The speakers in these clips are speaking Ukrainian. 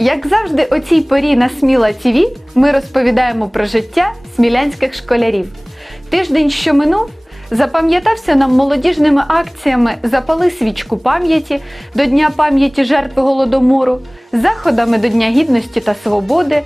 Як завжди, о цій порі на Сміла ТІВІ ми розповідаємо про життя смілянських школярів. Тиждень, що минув, запам'ятався нам молодіжними акціями Запали свічку пам'яті до Дня пам'яті жертви голодомору, заходами до Дня гідності та свободи,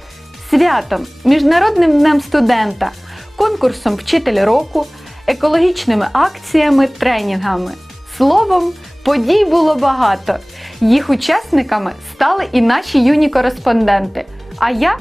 святом, Міжнародним днем студента, конкурсом Вчитель року, екологічними акціями, тренінгами. Словом, подій було багато. Їх учасниками стали і наші юні кореспонденти. А я,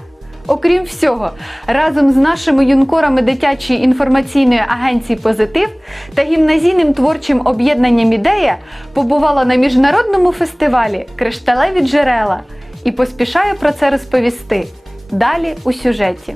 окрім всього, разом з нашими юнкорами дитячої інформаційної агенції Позитив та гімназійним творчим об'єднанням Ідея побувала на міжнародному фестивалі Кришталеві джерела і поспішаю про це розповісти. Далі у сюжеті.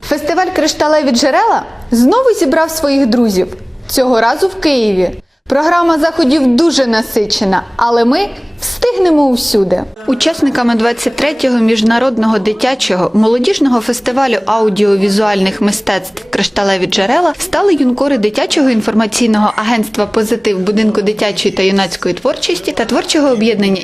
Фестиваль Кришталеві джерела знову зібрав своїх друзів. Цього разу в Києві. Програма заходів дуже насичена, але ми встигнемо усюди. Учасниками 23-го міжнародного дитячого молодіжного фестивалю аудіовізуальних мистецтв Кришталеві джерела стали юнкори дитячого інформаційного агентства Позитив будинку дитячої та юнацької творчості та творчого об'єднання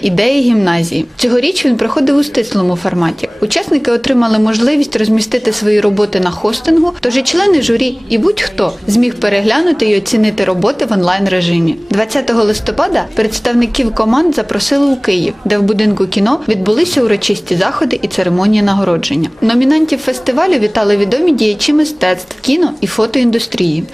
ідеї гімназії. Цьогоріч він проходив у стислому форматі. Учасники отримали можливість розмістити свої роботи на хостингу, тож і члени журі і будь-хто зміг переглянути і оцінити роботи в онлайн режимі. 20 листопада представників команд запросили у Київ, де в будинку кіно відбулися урочисті заходи і церемонії нагородження. Номінантів фестивалю вітали відомі діячі мистецтв, кіно і фотоіндустрії.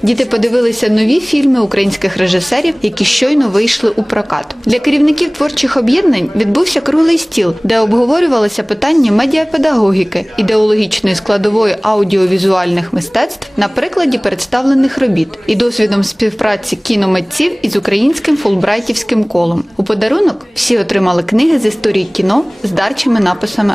Діти подивилися нові фільми українських режисерів, які щойно вийшли у прокат. Для керівників творчих об'єднань відбувся круглий стіл, де обговорювалися питання медіапедагогіки, ідеологічної складової аудіовізуальних мистецтв на прикладі представлених робіт і досвідом співпраці кіномитців із українським фулбрайтівським колом. У подарунок всі отримали книги з історії кіно з дарчими написами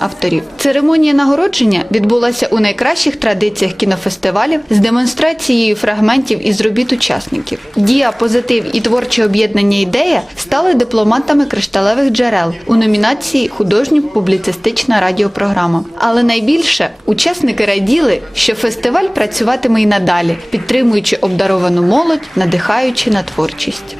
авторів. Церемонія нагородження відбулася у найкращих традиціях кінофестивалів з демонстрацією фрагментів із робіт учасників. Дія, позитив і творче об'єднання ідея стали дипломатами кришталевих джерел у номінації Художньо-публіцистична радіопрограма. Але найбільше учасники раділи, що фестиваль працюватиме і надалі, підтримуючи обдаровану молодь, надихаючи на творчість.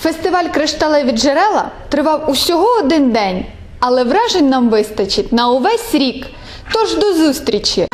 Фестиваль Кришталеві джерела тривав усього один день, але вражень нам вистачить на увесь рік. Тож до зустрічі!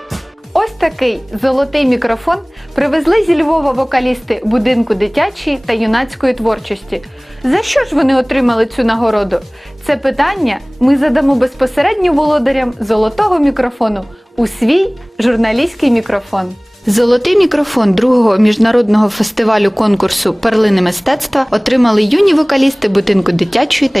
Ось такий золотий мікрофон привезли зі Львова вокалісти будинку дитячої та юнацької творчості. За що ж вони отримали цю нагороду? Це питання ми задамо безпосередньо володарям золотого мікрофону у свій журналістський мікрофон. Золотий мікрофон другого міжнародного фестивалю конкурсу Перлини мистецтва отримали юні вокалісти будинку дитячої та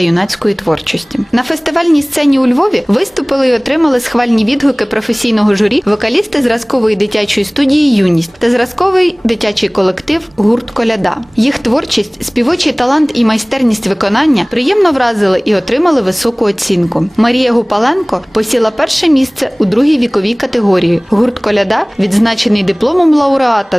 юнацької творчості. На фестивальній сцені у Львові виступили і отримали схвальні відгуки професійного журі вокалісти зразкової дитячої студії Юність та зразковий дитячий колектив Гурт Коляда. Їх творчість, співочий талант і майстерність виконання приємно вразили і отримали високу оцінку. Марія Гупаленко посіла перше місце у другій віковій категорії. Гурт Коляда відзначений дипломом лауреата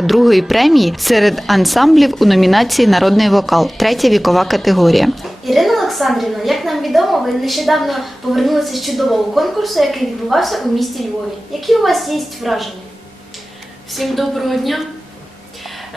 другої премії серед ансамблів у номінації Народний вокал, третя вікова категорія. Ірина Олександрівна, як нам відомо, ви нещодавно повернулися з чудового конкурсу, який відбувався у місті Львові. Які у вас є враження? Всім доброго дня.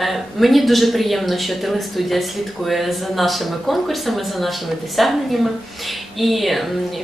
Е, Мені дуже приємно, що телестудія слідкує за нашими конкурсами, за нашими досягненнями. І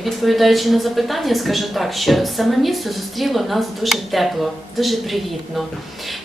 відповідаючи на запитання, скажу так, що саме місто зустріло нас дуже тепло, дуже привітно.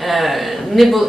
Е,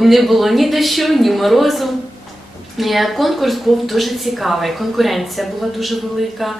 Не було, ні дощу, ні морозу. Е, Конкурс був дуже цікавий, конкуренція була дуже велика,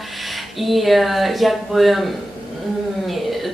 і якби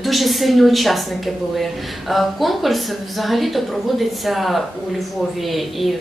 дуже сильні учасники були. Е, Конкурс взагалі-то проводиться у Львові і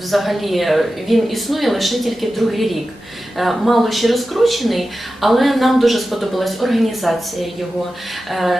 взагалі е, він існує лише тільки другий рік. Е, Мало ще розкручений, але нам дуже сподобалась організація його,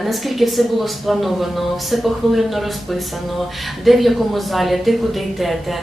наскільки все було сплановано, все похвилинно розписано, де в якому залі, де куди йдете.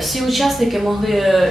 Всі учасники могли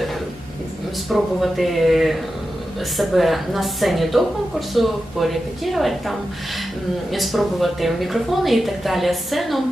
спробувати себе на сцені до конкурсу, порепетірувати там, спробувати мікрофони і так далі, сцену.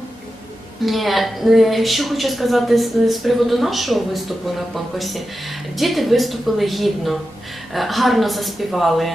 Е, е, Що хочу сказати з приводу нашого виступу на конкурсі, діти виступили гідно, е, гарно заспівали.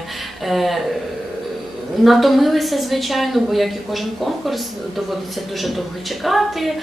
Натомилися, звичайно, бо як і кожен конкурс, доводиться дуже довго чекати,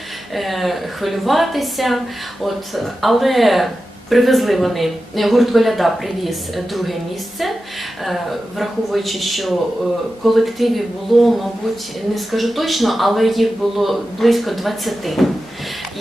хвилюватися. От, але привезли вони, гурт Коляда привіз друге місце, е, враховуючи, що е, колективів було, мабуть, не скажу точно, але їх було близько 20.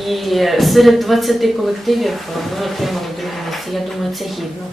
І серед 20 колективів ми отримали друге місце. Я думаю, це гідно.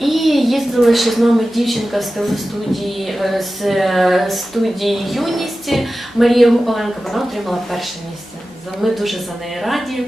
І їздила ще з нами дівчинка з телестудії е, з е, студії юності Марія Гупаленко. Вона отримала перше місце. Ми дуже за неї раді.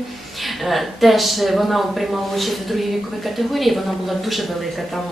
Е, Теж вона приймала участь в другій віковій категорії. Вона була дуже велика. Там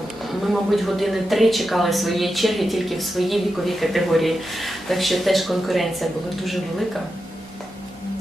ми, мабуть, години три чекали своєї черги тільки в своїй віковій категорії. Так що теж конкуренція була дуже велика.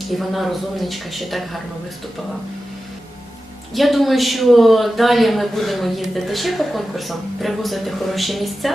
І вона розумничка, що так гарно виступила. Я думаю, що далі ми будемо їздити ще по конкурсам, привозити хороші місця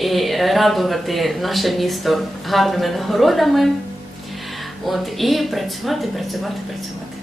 і радувати наше місто гарними нагородами. От, і працювати, працювати, працювати.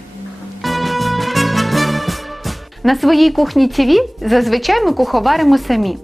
На своїй кухні ТВ зазвичай ми куховаримо самі.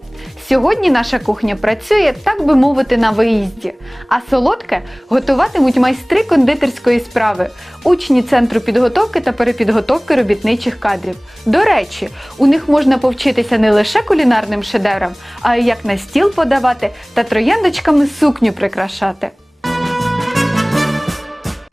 Сьогодні наша кухня працює, так би мовити, на виїзді, а солодке готуватимуть майстри кондитерської справи, учні центру підготовки та перепідготовки робітничих кадрів. До речі, у них можна повчитися не лише кулінарним шедеврам, а й як на стіл подавати та трояндочками сукню прикрашати.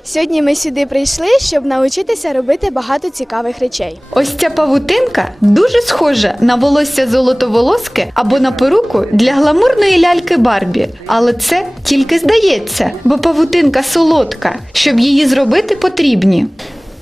Сьогодні ми сюди прийшли, щоб навчитися робити багато цікавих речей. Ось ця павутинка дуже схожа на волосся золотоволоски або на перуку для гламурної ляльки Барбі. Але це тільки здається, бо павутинка солодка. Щоб її зробити, потрібні.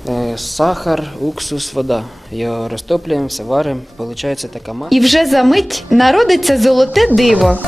Е, Сахар, уксус, вода. Його розтоплюємо, все варимо, виходить така маса. І вже за мить народиться золоте диво.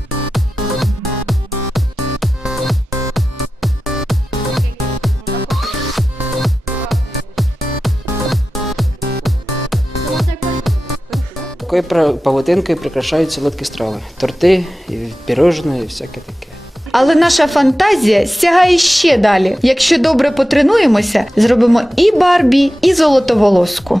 Такою павутинкою прикрашають солодкі страви. Торти, і пірожні, і всяке таке. Але наша фантазія сягає ще далі. Якщо добре потренуємося, зробимо і Барбі, і золотоволоску.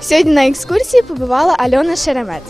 Сьогодні на екскурсії побувала Альона Шеремет.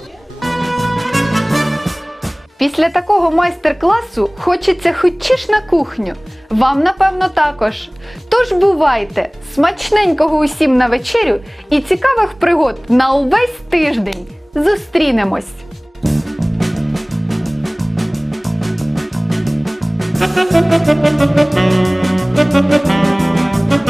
Після такого майстер-класу хочеться хочеш на кухню. Вам, напевно, також. Тож бувайте! Смачненького усім на вечерю і цікавих пригод на увесь тиждень. Зустрінемось!